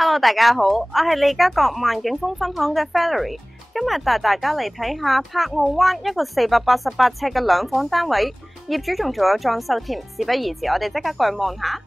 Hello，大家好，我係利嘉閣萬景峰分行嘅 Valerie，今日帶大家嚟睇下柏傲灣一個四百八十八尺嘅兩房單位，業主仲做咗裝修添，事不宜遲，我哋即刻過去望下。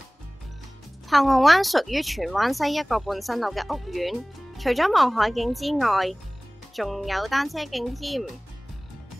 柏傲灣屬於荃灣西一個半新樓嘅屋苑，除咗望海景之外，仲有單車徑添。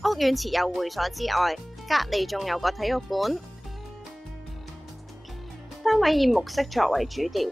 屋苑設有會所之外，隔籬仲有個體育館。單位以木色作為主調。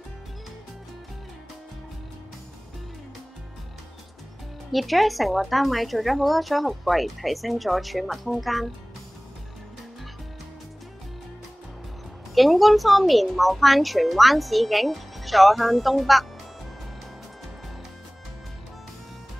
業主喺成個單位做咗好多組合櫃，提升咗儲物空間。景觀方面，望返荃灣市景，坐向東北。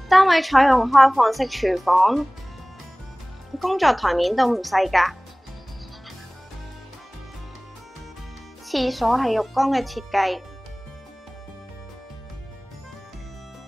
單位採用開放式廚房，工作台面都唔細㗎。廁所係浴缸嘅設計。